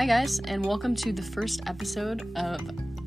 Hi, guys, and welcome to the first episode of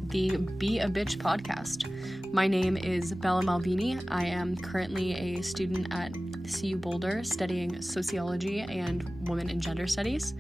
the Be a Bitch podcast. My name is Bella Malvini. I am currently a student at CU Boulder studying sociology and women and gender studies.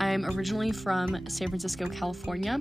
I'm originally from San Francisco, California,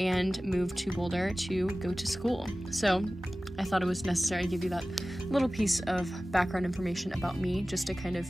and moved to Boulder to go to school. So I thought it was necessary to give you that little piece of background information about me just to kind of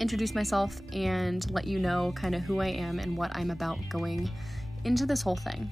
introduce myself and let you know kind of who I am and what I'm about going into this whole thing.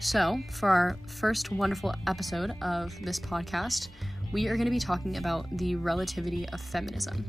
So, for our first wonderful episode of this podcast, we are going to be talking about the relativity of feminism.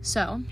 So,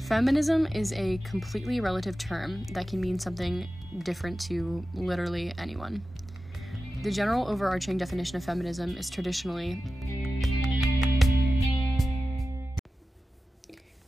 feminism is a completely relative term that can mean something different to literally anyone. The general overarching definition of feminism is traditionally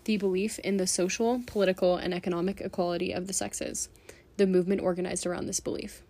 the belief in the social, political, and economic equality of the sexes, the movement organized around this belief.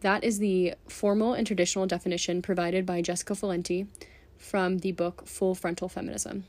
That is the formal and traditional definition provided by Jessica Valenti from the book Full Frontal Feminism.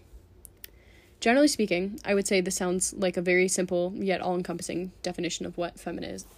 Generally speaking, I would say this sounds like a very simple yet all-encompassing definition of what feminism,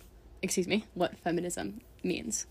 excuse me, what feminism means.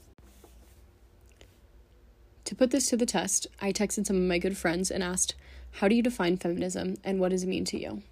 To put this to the test, I texted some of my good friends and asked, how do you define feminism and what does it mean to you?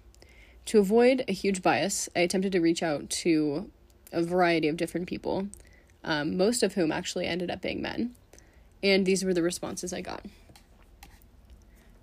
To avoid a huge bias, I attempted to reach out to a variety of different people, um, most of whom actually ended up being men. And these were the responses I got.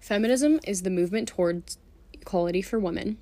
Feminism is the movement towards equality for women.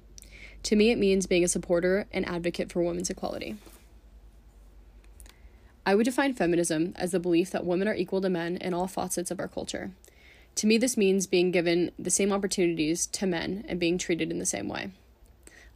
To me, it means being a supporter and advocate for women's equality. I would define feminism as the belief that women are equal to men in all facets of our culture. To me, this means being given the same opportunities to men and being treated in the same way.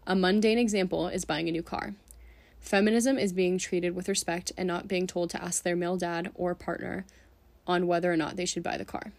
A mundane example is buying a new car. Feminism is being treated with respect and not being told to ask their male dad or partner on whether or not they should buy the car.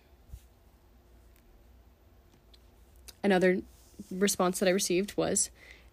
Another response that I received was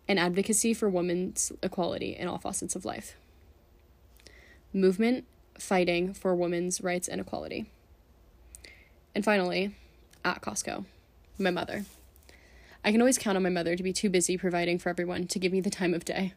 an advocacy for women's equality in all facets of life. Movement fighting for women's rights and equality. And finally, at Costco, my mother. I can always count on my mother to be too busy providing for everyone to give me the time of day.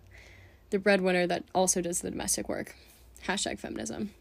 The breadwinner that also does the domestic work. Hashtag feminism.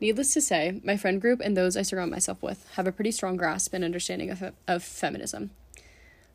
Needless to say, my friend group and those I surround myself with have a pretty strong grasp and understanding of, of feminism.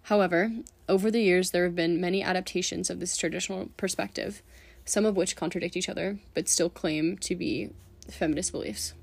However, over the years, there have been many adaptations of this traditional perspective, some of which contradict each other, but still claim to be feminist beliefs.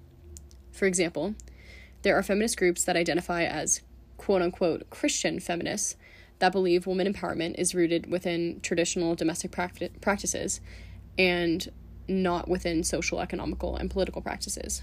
For example, there are feminist groups that identify as quote unquote Christian feminists that believe woman empowerment is rooted within traditional domestic practi- practices and not within social, economical, and political practices.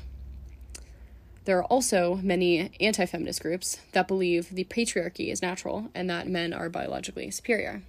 There are also many anti feminist groups that believe the patriarchy is natural and that men are biologically superior.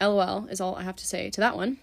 LOL is all I have to say to that one.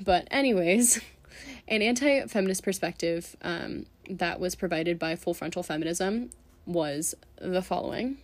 But, anyways, an anti feminist perspective um, that was provided by Full Frontal Feminism was the following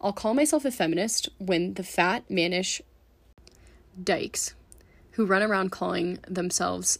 I'll call myself a feminist when the fat, mannish dykes who run around calling themselves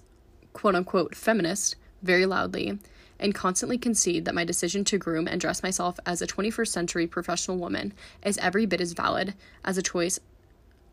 quote unquote feminist very loudly and constantly concede that my decision to groom and dress myself as a 21st century professional woman is every bit as valid as a choice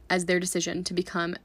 as their decision to become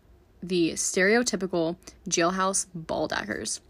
the stereotypical jailhouse balldaggers.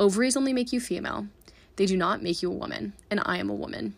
Ovaries only make you female, they do not make you a woman, and I am a woman.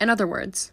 In other words,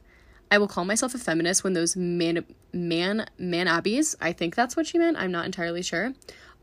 I will call myself a feminist when those man man man abbeys, I think that's what she meant, I'm not entirely sure,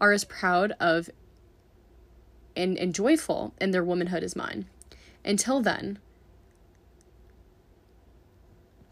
are as proud of and, and joyful in their womanhood as mine. Until then,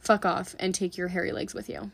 fuck off and take your hairy legs with you.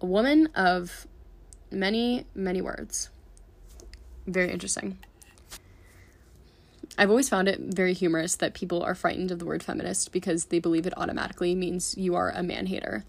A woman of many, many words. Very interesting. I've always found it very humorous that people are frightened of the word feminist because they believe it automatically means you are a man hater,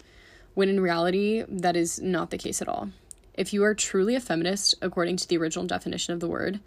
when in reality, that is not the case at all. If you are truly a feminist, according to the original definition of the word,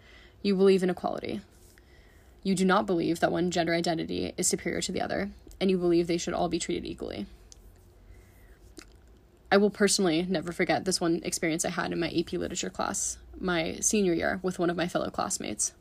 you believe in equality. You do not believe that one gender identity is superior to the other, and you believe they should all be treated equally. I will personally never forget this one experience I had in my AP literature class, my senior year, with one of my fellow classmates.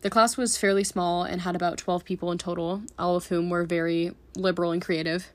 The class was fairly small and had about 12 people in total, all of whom were very liberal and creative.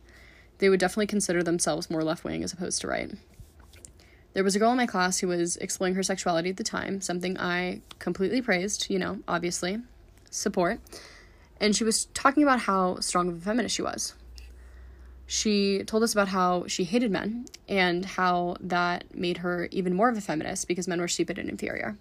they would definitely consider themselves more left wing as opposed to right. There was a girl in my class who was exploring her sexuality at the time, something I completely praised, you know, obviously, support. And she was talking about how strong of a feminist she was. She told us about how she hated men and how that made her even more of a feminist because men were stupid and inferior.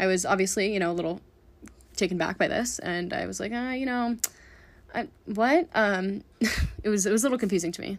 I was obviously, you know, a little taken back by this, and I was like, ah, you know, I, what? Um, it was it was a little confusing to me,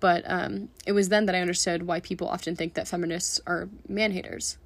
but um, it was then that I understood why people often think that feminists are man haters.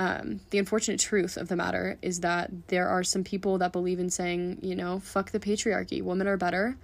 Um, the unfortunate truth of the matter is that there are some people that believe in saying, you know, fuck the patriarchy, women are better,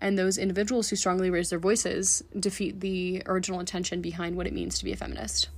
and those individuals who strongly raise their voices defeat the original intention behind what it means to be a feminist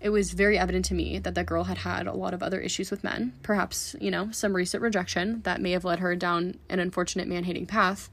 it was very evident to me that that girl had had a lot of other issues with men, perhaps, you know, some recent rejection that may have led her down an unfortunate man hating path.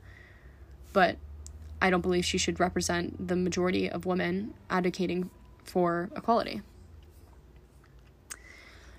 But I don't believe she should represent the majority of women advocating for equality.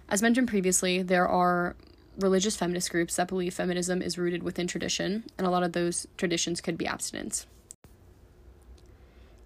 As mentioned previously, there are religious feminist groups that believe feminism is rooted within tradition, and a lot of those traditions could be abstinence.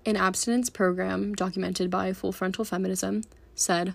An abstinence program documented by Full Frontal Feminism said,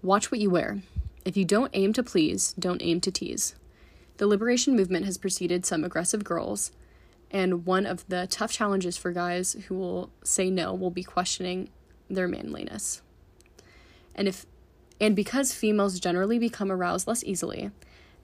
Watch what you wear. If you don't aim to please, don't aim to tease. The liberation movement has preceded some aggressive girls, and one of the tough challenges for guys who will say no will be questioning their manliness. And if and because females generally become aroused less easily,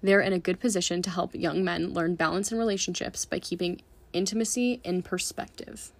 they're in a good position to help young men learn balance in relationships by keeping intimacy in perspective.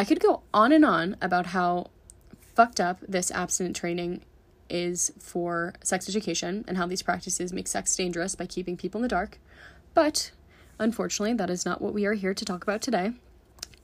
I could go on and on about how fucked up this abstinent training is for sex education and how these practices make sex dangerous by keeping people in the dark. But unfortunately, that is not what we are here to talk about today.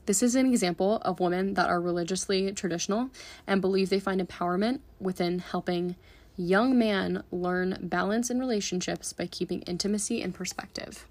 This is an example of women that are religiously traditional and believe they find empowerment within helping young man learn balance in relationships by keeping intimacy in perspective.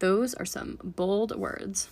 Those are some bold words.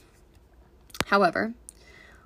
However,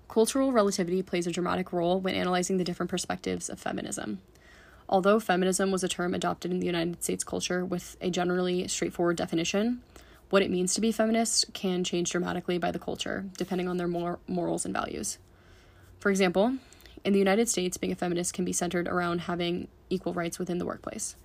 Cultural relativity plays a dramatic role when analyzing the different perspectives of feminism. Although feminism was a term adopted in the United States culture with a generally straightforward definition, what it means to be feminist can change dramatically by the culture, depending on their mor- morals and values. For example, in the United States, being a feminist can be centered around having equal rights within the workplace,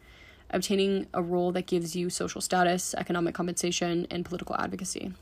obtaining a role that gives you social status, economic compensation, and political advocacy.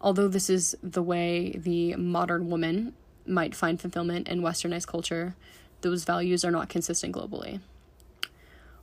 Although this is the way the modern woman might find fulfillment in westernized culture, those values are not consistent globally.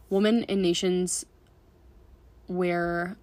Women in nations where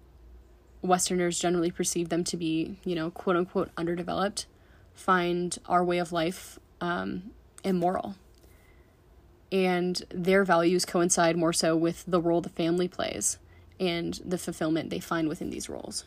Westerners generally perceive them to be, you know, quote unquote underdeveloped, find our way of life um, immoral. And their values coincide more so with the role the family plays and the fulfillment they find within these roles.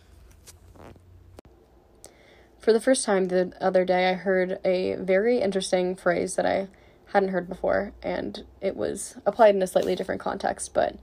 For the first time the other day, I heard a very interesting phrase that I hadn't heard before, and it was applied in a slightly different context, but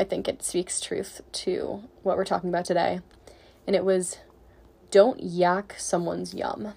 I think it speaks truth to what we're talking about today. And it was don't yak someone's yum.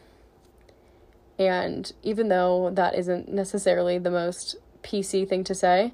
And even though that isn't necessarily the most PC thing to say,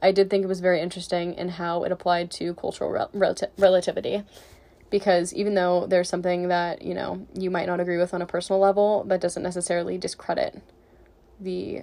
I did think it was very interesting in how it applied to cultural rel- relativity because even though there's something that you know you might not agree with on a personal level that doesn't necessarily discredit the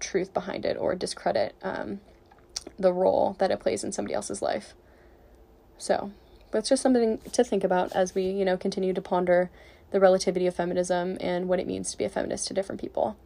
truth behind it or discredit um, the role that it plays in somebody else's life. So that's just something to think about as we you know continue to ponder the relativity of feminism and what it means to be a feminist to different people.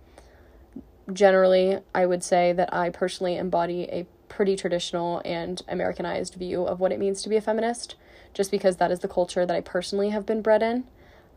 Generally i would say that i personally embody a pretty traditional and americanized view of what it means to be a feminist just because that is the culture that I personally have been bred in.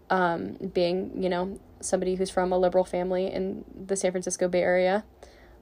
Um, being, you know, somebody who's from a liberal family in the San Francisco Bay Area.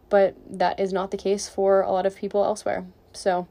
But that is not the case for a lot of people elsewhere. So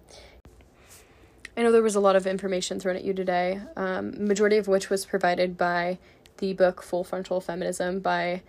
I know there was a lot of information thrown at you today, um, majority of which was provided by the book Full Frontal Feminism by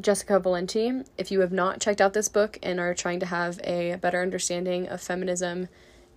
Jessica Valenti. If you have not checked out this book and are trying to have a better understanding of feminism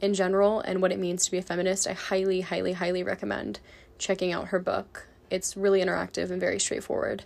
in general and what it means to be a feminist, I highly, highly, highly recommend checking out her book. It's really interactive and very straightforward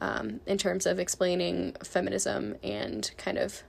um, in terms of explaining feminism and kind of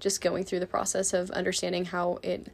just going through the process of understanding how it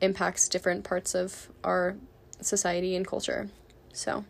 impacts different parts of our society and culture. So.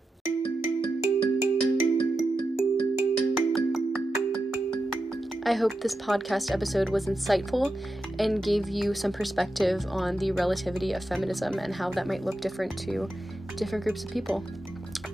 I hope this podcast episode was insightful and gave you some perspective on the relativity of feminism and how that might look different to different groups of people.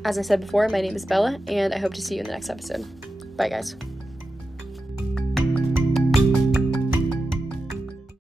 As I said before, my name is Bella, and I hope to see you in the next episode. Bye, guys.